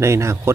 ในอนาคต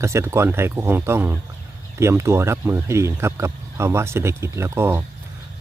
เกษตรกรไทยก็คงต้องเตรียมตัวรับมือให้ดีนะครับกับภาวะเศรษฐกิจแล้วก็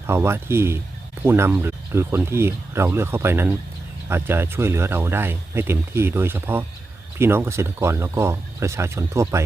ภาวะที่ผู้นำหรือหรือคนที่เราเลือกเข้าไปนั้น อาจจะช่วยเหลือเราได้ไม่เต็มที่โดยเฉพาะพี่น้องเกษตรกรแล้วก็ประชาชนทั่วไป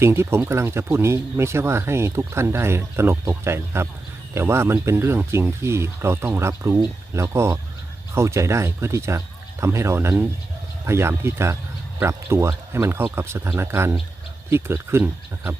สิ่งที่ผมกำลังจะพูดนี้ไม่ใช่ว่าให้ทุกท่านได้ตนกตกใจนะครับ แต่ว่ามันเป็นเรื่องจริงที่เราต้องรับรู้แล้วก็เข้าใจได้เพื่อที่จะทำให้เรานั้นพยายามที่จะ ปรับตัวให้มันเข้ากับสถานการณ์ที่เกิดขึ้นนะครับ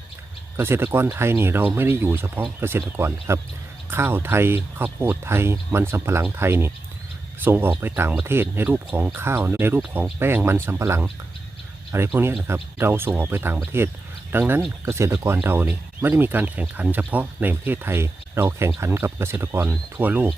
เกษตรกรไทยนี่เราไม่ได้อยู่เฉพาะเกษตรกรครับ ข้าวไทยข้าวโพดไทย มันสำปะหลังไทยนี่ส่งออกไปต่างประเทศในรูปของข้าวในรูปของแป้งมันสำปะหลัง อะไรพวกนี้นะครับเราส่งออกไปต่างประเทศ ดังนั้นเกษตรกรเรานี่ไม่ได้มีการแข่งขันเฉพาะในประเทศไทย เราแข่งขันกับเกษตรกรทั่วโลก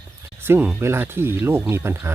ซึ่งเวลาที่โลกมีปัญหา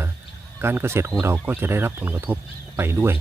การเกษตรของเราก็จะได้รับผลกระทบไปด้วย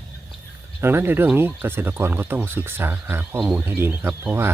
ดังนั้นในเรื่องนี้เกษตรกรก็ต้องศึกษาหาข้อมูลให้ดีนะครับ เพราะว่า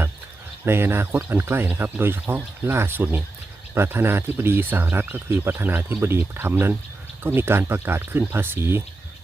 ในอนาคตอันใกล้นะครับ โดยเฉพาะล่าสุดเนี่ยประธานาธิบดีสหรัฐก็คือประธานาธิบดีทรัมนั้น ก็มีการประกาศขึ้นภาษี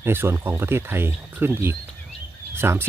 ในส่วนของประเทศไทยขึ้นอีก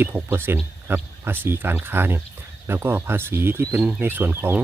36%ครับภาษีการค้าเนี่ยแล้วก็ภาษีที่เป็นในส่วนของ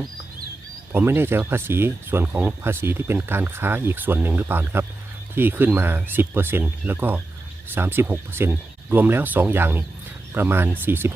ผมไม่แน่ใจว่าภาษีส่วนของภาษีที่เป็นการค้าอีกส่วนหนึ่งหรือเปล่าครับ ที่ขึ้นมา 10%แล้วก็ 36% รวมแล้ว 2 อย่างนี่ประมาณ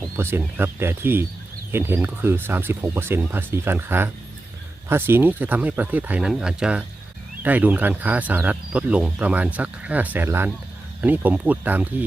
46%ครับ แต่ที่เห็นเห็นก็คือ 36%ภาษีการค้า ภาษีนี้จะทำให้ประเทศไทยนั้นอาจจะได้ดุลการค้าสหรัฐลดลงประมาณสัก5แสนล้าน อันนี้ผมพูดตามที่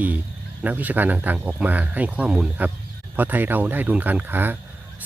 นักวิชาการต่างๆ ออกมาให้ข้อมูลครับเพราะไทยเราได้ดุลการค้า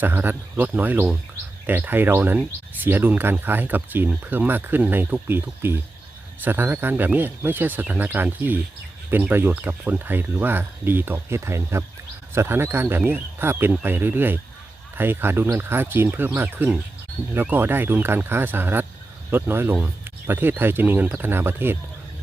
สหรัฐลดน้อยลง แต่ไทยเรานั้นเสียดุลการค้าให้กับจีนเพิ่มมากขึ้นในทุกปีทุกปี สถานการณ์แบบนี้ไม่ใช่สถานการณ์ที่ เป็นประโยชน์กับคนไทยหรือว่าดีต่อประเทศไทยนะครับ สถานการณ์แบบนี้ถ้าเป็นไปเรื่อยๆ ไทยขาดดุลการค้าจีนเพิ่มมากขึ้น แล้วก็ได้ดุลการค้าสหรัฐลดน้อยลง ประเทศไทยจะมีเงินพัฒนาประเทศ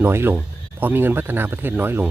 น้อยลง พอมีเงินพัฒนาประเทศน้อยลง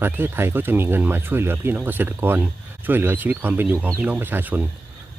ประเทศไทยก็จะมีเงินมาช่วยเหลือพี่น้องเกษตรกร ช่วยเหลือชีวิตความเป็นอยู่ของพี่น้องประชาชน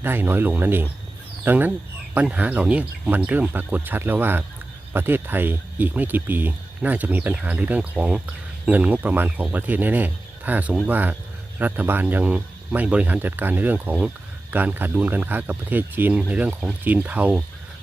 ได้น้อยลงนั่นเอง ดังนั้นปัญหาเหล่านี้มันเริ่มปรากฏชัดแล้วว่า ประเทศไทยอีกไม่กี่ปี น่าจะมีปัญหาในเรื่องของ เงินงบประมาณของประเทศแน่ๆ ถ้าสมมติว่ารัฐบาลยังไม่บริหารจัดการในเรื่องของการขาดดุลการค้ากับประเทศจีน ในเรื่องของจีนเทา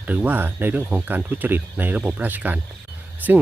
หรือว่าในเรื่องของการทุจริตในระบบราชการ ซึ่ง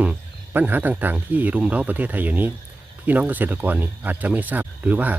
ปัญหาต่างๆ ที่รุมเร้าประเทศไทยอยู่นี้ พี่น้องเกษตรกรนี่อาจจะไม่ทราบหรือว่า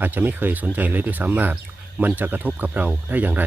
อาจจะไม่เคยสนใจเลยด้วยซ้ำว่ามันจะกระทบกับเราได้อย่างไร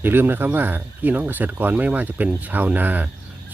อย่าลืมนะครับว่าพี่น้องเกษตรกรไม่ว่าจะเป็นชาวนา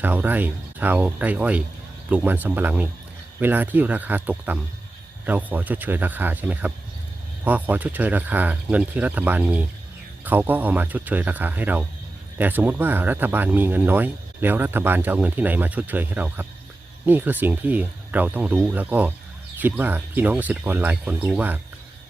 ชาวไร่ ชาวไร่อ้อย ปลูกมันสำปะหลังนี่ เวลาที่ราคาตกต่ำเราขอชดเชยราคาใช่ไหมครับพอขอชดเชยราคาเงินที่รัฐบาลมี เขาก็เอามาชดเชยราคาให้เรา แต่สมมุติว่ารัฐบาลมีเงินน้อย แล้วรัฐบาลจะเอาเงินที่ไหนมาชดเชยให้เราครับ นี่คือสิ่งที่เราต้องรู้แล้วก็คิดว่าพี่น้องเกษตรกรหลายคนรู้ว่า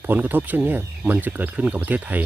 ผลกระทบเช่นนี้มันจะเกิดขึ้นกับประเทศไทย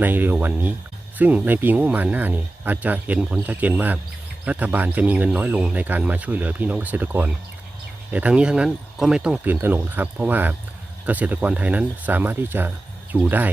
ในเร็ววันนี้ ซึ่งในปีงบประมาณหน้านี่อาจจะเห็นผลชัดเจนว่ารัฐบาลจะมีเงินน้อยลงในการมาช่วยเหลือพี่น้องเกษตรกร แต่ทั้งนี้ทั้งนั้นก็ไม่ต้องตื่นตระหนกนะครับ เพราะว่าเกษตรกรไทยนั้นสามารถที่จะอยู่ได้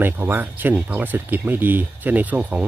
ในภาวะ เช่น ภาวะเศรษฐกิจไม่ดี เช่นในช่วงของ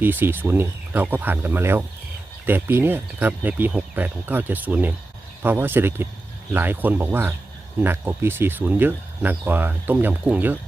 ปี 40 นี่เราก็ผ่านกันมาแล้ว แต่ปีนี้นะครับในปี 68 69 70 เนี่ยภาวะเศรษฐกิจหลายคนบอกว่าหนักกว่าปี 40 เยอะ หนักกว่าต้มยำกุ้งเยอะ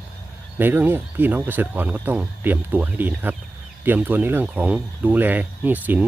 ในเรื่องนี้พี่น้องเกษตรกรก็ต้องเตรียมตัวให้ดีนะครับ เตรียมตัวในเรื่องของดูแลหนี้สิน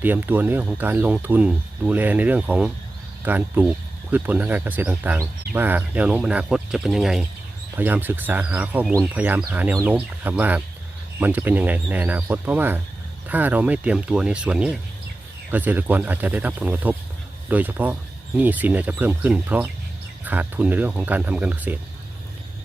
เตรียมตัวในเรื่องของการลงทุน ดูแลในเรื่องของ การปลูกพืชผลทางการเกษตรต่างๆ ว่าแนวโน้มอนาคตจะเป็นยังไง พยายามศึกษาหาข้อมูล พยายามหาแนวโน้มครับว่ามันจะเป็นยังไงในอนาคต เพราะว่าถ้าเราไม่เตรียมตัวในส่วนนี้เกษตรกรอาจจะได้รับผลกระทบ โดยเฉพาะหนี้สินอาจจะเพิ่มขึ้น เพราะขาดทุนในเรื่องของการทำการเกษตร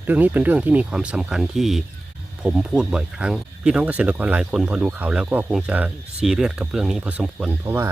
เรื่องนี้เป็นเรื่องที่มีความสำคัญที่ผมพูดบ่อยครั้ง พี่น้องเกษตรกรหลายคนพอดูข่าวแล้วก็คงจะซีเรียสกับเรื่องนี้พอสมควร เพราะว่า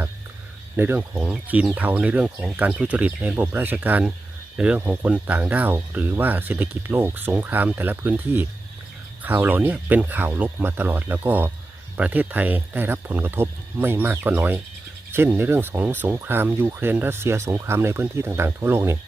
ในเรื่องของจีนเทาในเรื่องของการทุจริตในระบบราชการ ในเรื่องของคนต่างด้าว หรือว่าเศรษฐกิจโลกสงครามแต่ละพื้นที่ ข่าวเหล่านี้เป็นข่าวลบมาตลอดแล้วก็ประเทศไทยได้รับผลกระทบไม่มากก็น้อย เช่น ในเรื่องของสงครามยูเครนรัสเซียสงครามในพื้นที่ต่างๆ ทั่วโลกเนี่ย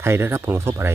ไทยได้รับผลกระทบอะไร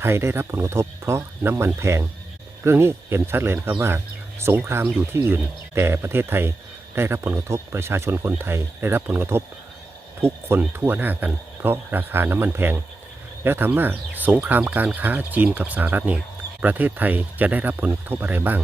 ไทยได้รับผลกระทบ เพราะน้ำมันแพง เรื่องนี้เห็นชัดเลยนะครับว่า สงครามอยู่ที่อื่น แต่ประเทศไทย ได้รับผลกระทบประชาชนคนไทย ได้รับผลกระทบทุกคนทั่วหน้ากัน เพราะราคาน้ำมันแพง แล้วถามว่าสงครามการค้าจีนกับสหรัฐเนี่ยประเทศไทยจะได้รับผลกระทบอะไรบ้าง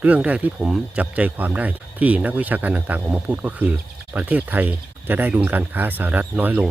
เรื่องแรกที่ผมจับใจความได้ที่นักวิชาการต่างๆ ออกมาพูดก็คือ ประเทศไทยจะได้ดุลการค้าสหรัฐน้อยลง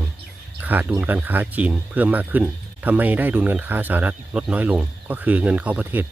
ขาดดุลการค้าจีนเพิ่มมากขึ้นทำไมได้ดุลการค้าสหรัฐลดน้อยลง ก็คือเงินเข้าประเทศ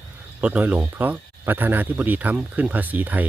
ลดน้อยลง เพราะประธานาธิบดีทรัมขึ้นภาษีไทย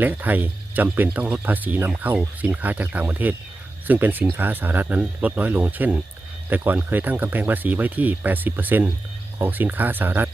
และไทยจำเป็นต้องลดภาษีนำเข้าสินค้าจากต่างประเทศ ซึ่งเป็นสินค้าสหรัฐนั้นลดน้อยลงเช่น แต่ก่อนเคยตั้งกำแพงภาษีไว้ที่ 80%ของสินค้าสหรัฐ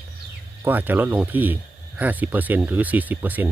ก็อาจจะลดลงที่ 50%หรือ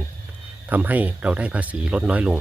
40%ทำให้เราได้ภาษีลดน้อยลง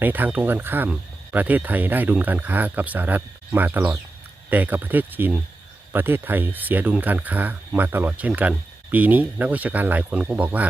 ในทางตรงกันข้าม ประเทศไทยได้ดุลการค้ากับสหรัฐมาตลอด แต่กับประเทศจีน ประเทศไทยเสียดุลการค้ามาตลอดเช่นกัน ปีนี้นักวิชาการหลายคนก็บอกว่า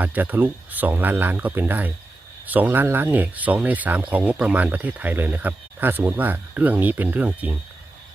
อาจจะทะลุ 2 ล้านล้านก็เป็นได้ 2 ล้านล้านเนี่ยสใน 3 ของงบประมาณประเทศไทยเลยนะครับ ถ้าสมมติว่าเรื่องนี้เป็นเรื่องจริง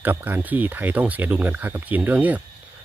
กับการที่ไทยต้องเสียดุลการค้ากับจีนเรื่องเนี้ย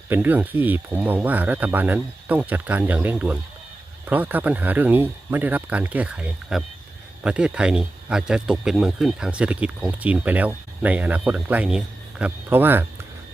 เป็นเรื่องที่ผมมองว่ารัฐบาลนั้นต้องจัดการอย่างเร่งด่วน เพราะถ้าปัญหาเรื่องนี้ไม่ได้รับการแก้ไขครับ ประเทศไทยนี่อาจจะตกเป็นเมืองขึ้นทางเศรษฐกิจของจีนไปแล้ว ในอนาคตอันใกล้นี้ครับ เพราะว่า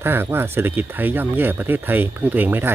ถ้าหากว่าเศรษฐกิจไทยย่ำแย่ประเทศไทยพึ่งตัวเองไม่ได้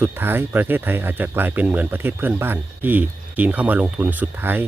สุดท้ายประเทศไทยอาจจะกลายเป็นเหมือนประเทศเพื่อนบ้าน ที่จีนเข้ามาลงทุนสุดท้าย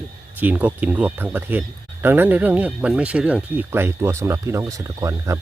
จีนก็กินรวบทั้งประเทศ ดังนั้นในเรื่องนี้มันไม่ใช่เรื่องที่ไกลตัวสำหรับพี่น้องเกษตรกรครับ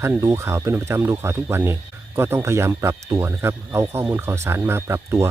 ท่านดูข่าวเป็นประจำดูข่าวทุกวันเนี่ยก็ต้องพยายามปรับตัวนะครับเอาข้อมูลข่าวสารมาปรับตัว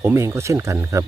ผมเองก็เช่นกันครับ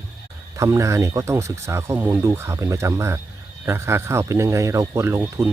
ทำนาเนี่ยก็ต้องศึกษาข้อมูลดูข่าวเป็นประจำว่าราคาข้าวเป็นยังไงเราควรลงทุน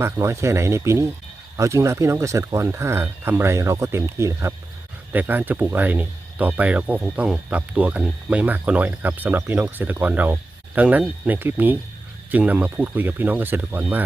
มากน้อยแค่ไหนในปีนี้ เอาจริงนะพี่น้องเกษตรกรถ้าทำอะไรเราก็เต็มที่นะครับ แต่การจะปลูกอะไรเนี่ย ต่อไปเราก็คงต้องปรับตัวกันไม่มากก็น้อยนะครับสำหรับพี่น้องเกษตรกรเรา ดังนั้นในคลิปนี้จึงนำมาพูดคุยกับพี่น้องเกษตรกรว่า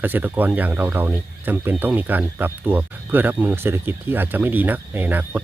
เกษตรกรอย่างเราเรานี่จำเป็นต้องมีการปรับตัวเพื่อรับมือเศรษฐกิจที่อาจจะไม่ดีนักในอนาคต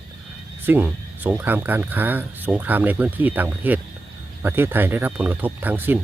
ซึ่งสงครามการค้า สงครามในพื้นที่ต่างประเทศ ประเทศไทยได้รับผลกระทบทั้งสิ้น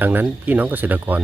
ดังนั้นพี่น้องเกษตรกร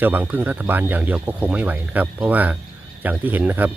จะหวังพึ่งรัฐบาลอย่างเดียวก็คงไม่ไหวนะครับ เพราะว่าอย่างที่เห็นนะครับ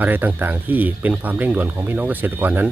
อะไรต่างๆที่เป็นความเร่งด่วนของพี่น้องเกษตรกรนั้น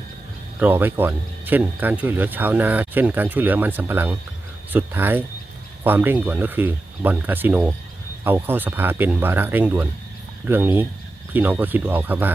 รอไว้ก่อน เช่น การช่วยเหลือชาวนา เช่น การช่วยเหลือมันสำปะหลัง สุดท้ายความเร่งด่วนก็คือบ่อนคาสิโน เอาเข้าสภาเป็นวาระเร่งด่วน เรื่องนี้พี่น้องก็คิดดูเอาครับว่า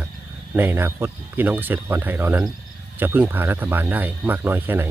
ในอนาคตพี่น้องเกษตรกรไทยเรานั้น จะพึ่งพารัฐบาลได้มากน้อยแค่ไหน